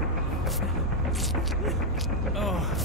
Oh.